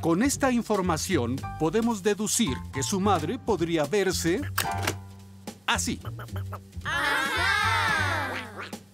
Con esta información podemos deducir que su madre podría verse así.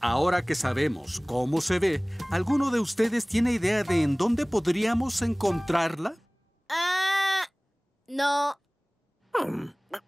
Ahora que sabemos cómo se ve, ¿alguno de ustedes tiene idea de en dónde podríamos encontrarla? Ah, no.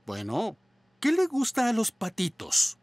Bueno, ¿qué le gusta a los patitos?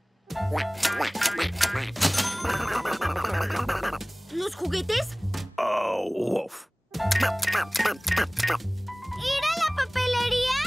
¿Los juguetes? ¿Ir a la papelería?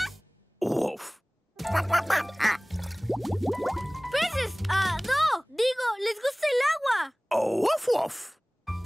¡Peces! Ah, no. Digo, les gusta el agua.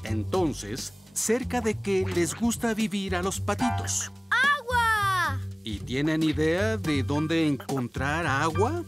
Entonces, ¿cerca de qué les gusta vivir a los patitos? ¡Agua! ¿Y tienen idea de dónde encontrar agua?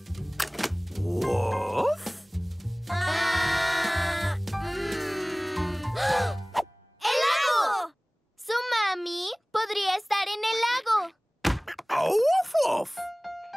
Ah,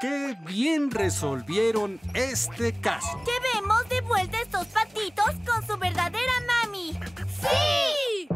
¡Qué bien resolvieron este caso! Llevemos de vuelta a estos patitos con su verdadera mami. ¡Sí!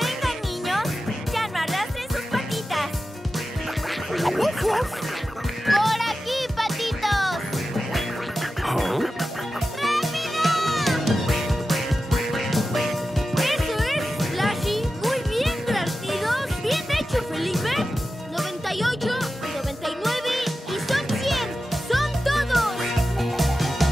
Vengan, niños. Ya no arrastren sus patitas.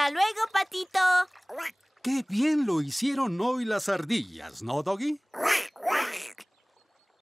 Hasta luego, patito. ¡Qué bien lo hicieron hoy las ardillas, ¿no, Doggy?